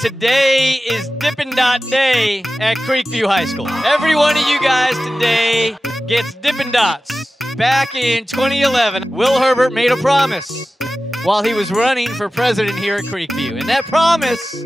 Today is Dippin' Dot Day at Creekview High School. Every one of you guys today gets Dippin' Dots. Back in 2011, Will Herbert made a promise while he was running for president here at Creekview. And that promise,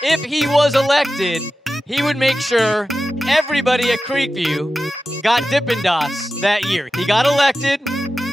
if he was elected, he would make sure everybody at Creekview got Dippin' Dots that year. He got elected,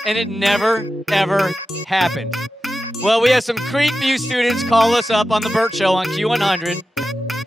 and it never, ever happened. Well, we had some Creekview students call us up on the Bert Show on Q100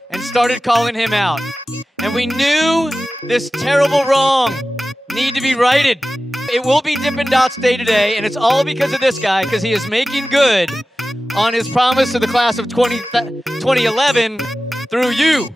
and started calling him out. And we knew this terrible wrong need to be righted. It will be Dippin' Dots Day today, and it's all because of this guy, because he is making good on his promise to the class of 20, 2011 through you,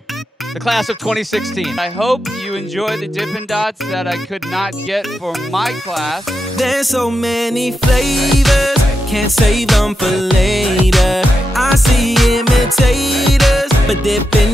the class of 2016. I hope you enjoy the Dippin' Dots that I could not get for my class. There's so many flavors, can't save them for later. I see imitators, but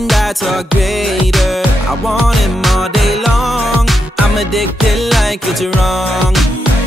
Dots are greater. I want them all day long. I'm addicted like it's wrong.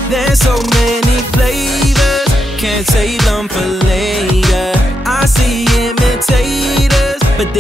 There's so many flavors, can't save them for later. I see imitators, but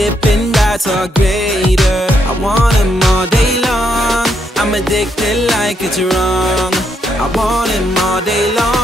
Dots are greater. I want them all day long. I'm addicted like it's wrong. I want him all day long.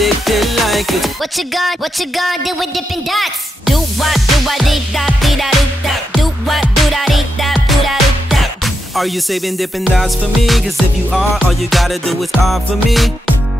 I'm addicted like it's. What you gonna, what you gonna do with Dippin' Dots? Do what, do what, dee da, dee da, doo da. Do what, do da, dee da, do da, doo da. Are you saving Dippin' Dots for me? Cause if you are, all you gotta do is offer me.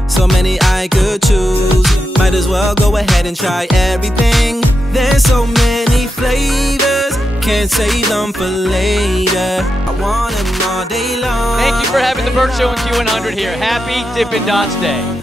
So many I could choose. Might as well go ahead and try everything. There's so many flavors. Can't save them for later. I want them all day long. Thank you for having the Bert Show on Q100 here. Happy Dippin' Dots Day.